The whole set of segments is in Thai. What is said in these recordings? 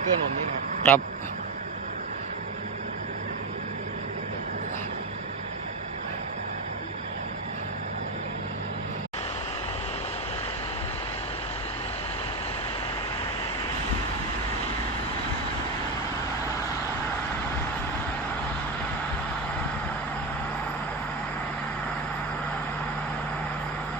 เครื่องนี่ครับ ครับ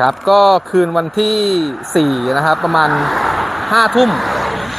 ครับก็คืนวันที่ 4 นะครับ ประมาณ5ทุ่ม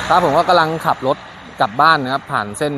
ครับผมก็กำลังขับรถกลับบ้านนะครับ ผ่านเส้น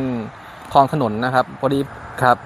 คลองถนนนะครับ พอดีครับ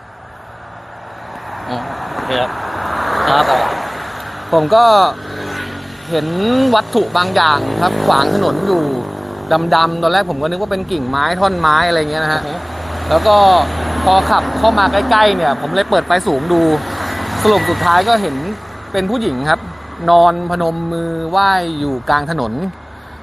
อ๋อโอเคครับครับผมก็เห็นวัตถุบางอย่างครับ ขวางถนนอยู่ดำๆตอนแรกผมก็นึกว่าเป็นกิ่งไม้ท่อนไม้อะไรเงี้ยนะฮะแล้วก็พอขับเข้ามาใกล้ๆเนี่ย ผมเลยเปิดไฟสูงดู สรุปสุดท้ายก็เห็นเป็นผู้หญิงครับ นอนพนมมือไหว้อยู่กลางถนน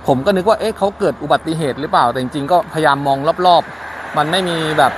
ผมก็นึกว่าเอ๊ะเขาเกิดอุบัติเหตุหรือเปล่าแต่จริงๆก็พยายามมองรอบๆ มันไม่มีแบบ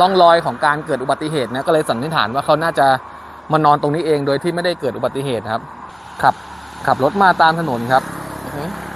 ร่องรอยของการเกิดอุบัติเหตุนะก็เลยสันนิษฐานว่าเขาน่าจะมานอนตรงนี้เองโดยที่ไม่ได้เกิดอุบัติเหตุครับ ขับขับรถมาตามถนนครับ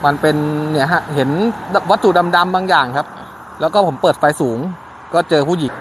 มันเป็นเนี่ยฮะเห็นวัตถุดำๆบางอย่างครับ แล้วก็ผมเปิดไฟสูง ก็เจอผู้หญิง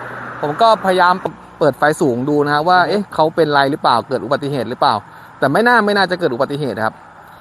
ผมก็พยายามเปิดไฟสูงดูนะฮะว่าเอ๊ะเขาเป็นไรหรือเปล่าเกิดอุบัติเหตุหรือเปล่า แต่ไม่น่าไม่น่าจะเกิดอุบัติเหตุครับ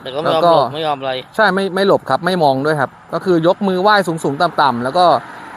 แต่ก็ไม่ยอมแล้วก็หลบไม่ยอมอะไร ใช่ไม่ไม่หลบครับ ไม่มองด้วยครับ ก็คือยกมือไหว้สูงสูงต่ำต่ำๆแล้วก็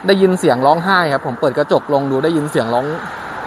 ได้ยินเสียงร้องไห้ครับ ผมเปิดกระจกลงดูได้ยินเสียงร้อง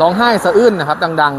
ร้องไห้สะอื้นนะครับ ดัง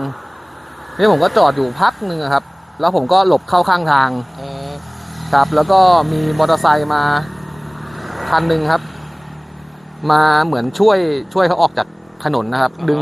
ๆ นี่ผมก็จอดอยู่พักหนึ่งอะครับ แล้วผมก็หลบเข้าข้างทางอืมครับ แล้วก็มีมอเตอร์ไซค์มาคันหนึ่งครับ มาเหมือนช่วยช่วยเขาออกจากถนนนะครับ ดึง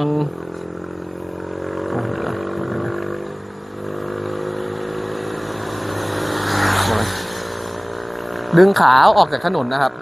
ดึงขาออกจากถนนนะครับ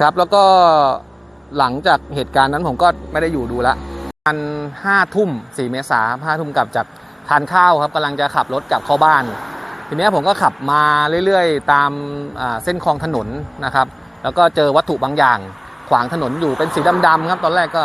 ครับแล้วก็หลังจากเหตุการณ์นั้นผมก็ไม่ได้อยู่ดูละมันห้าทุ่มสี่เมษาห้าทุ่มกลับจากทานข้าวครับกำลังจะขับรถกลับเข้าบ้าน ทีนี้ผมก็ขับมาเรื่อยๆ ตามเส้นคลองถนนนะครับ แล้วก็เจอวัตถุบางอย่าง ขวางถนนอยู่เป็นสีดำๆครับ ตอนแรกก็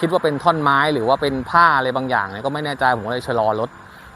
คิดว่าเป็นท่อนไม้หรือว่าเป็นผ้าอะไรบางอย่างเนี่ยก็ไม่แน่ใจผมเลยชะลอรถ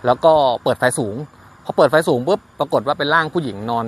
แล้วก็เปิดไฟสูง พอเปิดไฟสูงปุ๊บปรากฏว่าเป็นร่างผู้หญิงนอน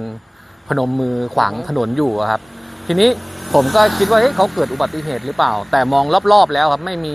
พนมมือขวางถนนอยู่อะครับ ทีนี้ผมก็คิดว่าเฮ้ยเขาเกิดอุบัติเหตุหรือเปล่า แต่มองรอบๆแล้วครับไม่มี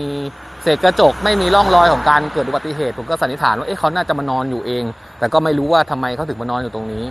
เศษกระจกไม่มีร่องรอยของการเกิดอุบัติเหตุ ผมก็สันนิษฐานว่าเอ๊ะเขาน่าจะมานอนอยู่เอง แต่ก็ไม่รู้ว่าทำไมเขาถึงมานอนอยู่ตรงนี้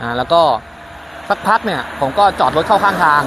อ่าแล้วก็สักพักเนี่ยผมก็จอดรถเข้าข้างทาง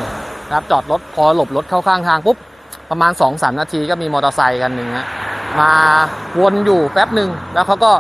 นะครับจอดรถพอหลบรถเข้าข้างทางปุ๊บประมาณ2อสนาทีก็มีมอเตอร์ไซค์กันหนึ่งฮะมาวนอยู่แป๊บหนึ่งแล้วเขาก็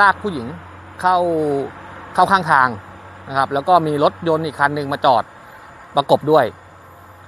ลากผู้หญิง เข้าเข้าข้างทางนะครับ แล้วก็มีรถยนต์อีกคันหนึ่งมาจอดประกบด้วย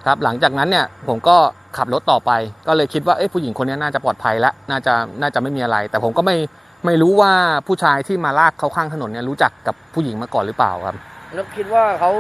ครับ หลังจากนั้นเนี่ยผมก็ขับรถต่อไป ก็เลยคิดว่าเอ้ผู้หญิงคนนี้น่าจะปลอดภัยแล้วน่าจะน่าจะไม่มีอะไร แต่ผมก็ไม่ไม่รู้ว่าผู้ชายที่มาลากเขาข้างถนนเนี่ยรู้จักกับผู้หญิงมาก่อนหรือเปล่าครับแล้วคิดว่าเขา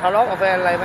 ทะเลาะกับแฟนอะไรไหม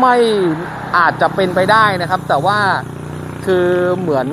ไม่อาจจะเป็นไปได้นะครับ แต่ว่าคือเหมือน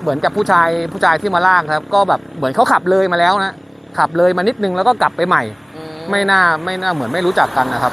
เหมือนกับผู้ชายผู้ชายที่มาลากครับ ก็แบบเหมือนเขาขับเลยมาแล้วนะ ขับเลยมานิดนึงแล้วก็กลับไปใหม่ อืไม่น่าไม่น่าเหมือนไม่รู้จักกันนะครับ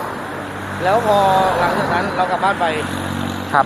แล้วพอหลังจากนั้นเรากลับบ้านไปครับ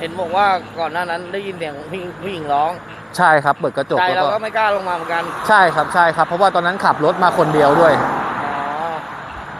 เห็นบอกว่าก่อนหน้านั้นได้ยินเสียงผู้หญิงผู้หญิงร้องใช่ครับ เปิดกระจกใจแล้วเราก็ก็ไม่กล้าลงมาเหมือนกันใช่ครับใช่ครับ เพราะว่าตอนนั้นขับรถมาคนเดียวด้วย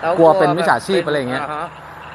อ๋อแวกลัวเป็นมิจฉาชีพอะไรอย่างเงี้ย ฮะ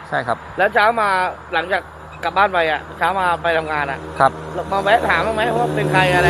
ใช่ครับ แล้วเช้ามาหลังจาก กลับบ้านไปอะเช้ามาไปทำงานอะครับมาแวะถามบ้างไหมว่าเป็นใครอะไร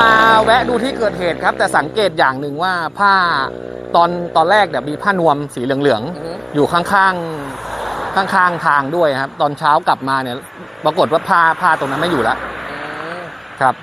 มาแวะดูที่เกิดเหตุครับ แต่สังเกตอย่างหนึ่งว่าผ้าตอนตอนแรกเนี่ยมีผ้านวมสีเหลืองอือฮึๆอยู่ข้างๆข้างๆทางด้วยครับ ตอนเช้ากลับมาเนี่ย ปรากฏว่าผ้าผ้าตรงนั้นไม่อยู่แล้วอืมครับ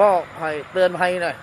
ก็ภัยเตือนภัยหน่อย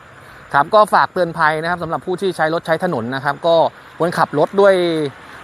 ครับก็ฝากเตือนภัยนะครับสำหรับผู้ที่ใช้รถใช้ถนนนะครับ ก็ควรขับรถด้วย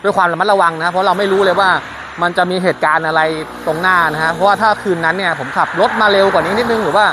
ด้วยความระมัดระวังนะ เพราะเราไม่รู้เลยว่า มันจะมีเหตุการณ์อะไรตรงหน้านะฮะเพราะว่าถ้าคืนนั้นเนี่ยผมขับรถมาเร็วกว่านี้นิดนึงหรือว่า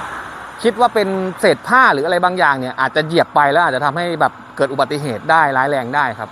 คิดว่าเป็นเศษผ้าหรืออะไรบางอย่างเนี่ยอาจจะเหยียบไปแล้วอาจจะทำให้แบบเกิดอุบัติเหตุได้ร้ายแรงได้ครับ